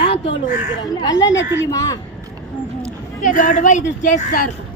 ஏன் தோல் உரிக்கிறாங்க நல்ல நெத்திலிமா இதோட இது டேஸ்டாக இருக்கும்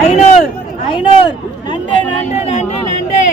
ஐநூறு. ஐநூறு நண்டு நண்டு நண்டு நண்டு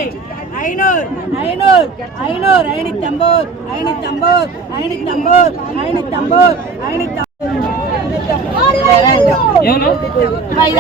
ஐநூறு ஐநூறு ஐநூறு ஐநூத்தி ஐம்பது ஐநூத்தி ஐம்பது ஐநூத்தி ஐம்பது ஐநூத்தி ஐம்பது ஐநூத்தி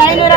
ஐநூறு ஐநூறு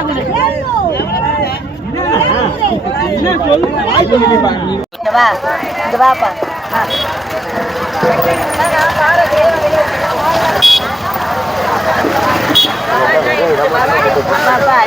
பாப்பா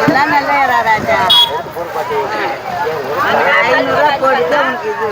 எல்லாம் நல்லா ஐநூறுரூவா போட்டு உனக்கு இது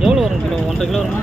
எவ்வளோ வரும் கிலோ? ஒன்றரை கிலோ வருமா?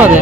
எவ்வளோ அது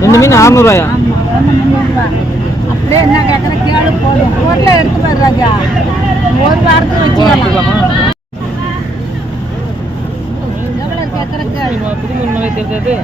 ரெண்டு மீன் அறநூறுவாயா அப்படியே என்ன கேட்குற கேளு போதும் பொருளை எடுத்து பாரு ராஜா ஒரு வாரத்துக்கு வச்சுக்கலாம் எவ்வளோ கேட்குற கேளு புது மீன் மாதிரி தெரிஞ்சது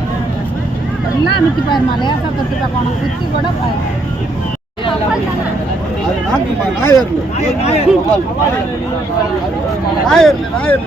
எல்லாம் அமைச்சு பாருமா தொட்டு பார்க்கணும் கூட பாரு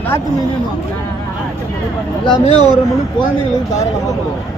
நாட்டு மீன் எல்லாமே ஒரு மணி குழந்தைங்களுக்கு தாராளமாக கொடுக்கும்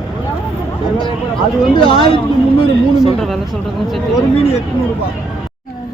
அது வந்து ஆயிரத்தி முந்நூறு மூணு மீன். சேர்த்து ஒரு மீன் எட்நூறு ரூபாய்.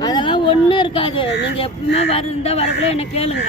அதெல்லாம் ஒன்றும் இருக்காது. நீங்கள் எப்பவுமே வருந்தா வரக்குள்ள என்ன கேளுங்க.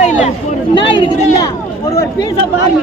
என்ன இருக்குதுல்ல ஒரு ஒரு பீஸை பாருங்க.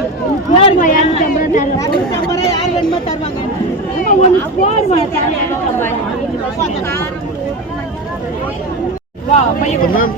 போடுமா இரநூத்தம்பது இரநூத்தம்பது யார் வேணுமோ தருவாங்க. ஒன்று போடுமா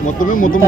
மொத்தமே மொத்தமே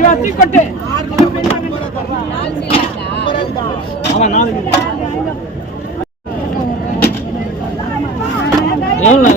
மொத்தம் கொட்டு எவ்வளோ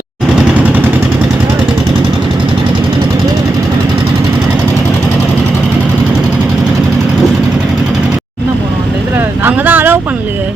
என்ன போனோம் அந்த இதில் அங்கே தான் அலோவ் பண்ணலையே.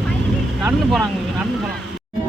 நடந்து போகிறாங்க நடந்து போகலாம்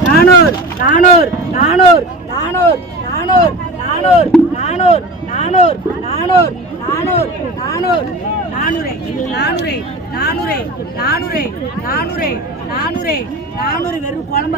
நானூறு நானூறு நானூறு நானூறு நானூறு நானூறு நானூறு நானூறு நானூறு நானூறு நானூறு நானூறு நானூறு நானூறு நானூறு நானூறு நானூறு நானூறு வெறும் குழம்பு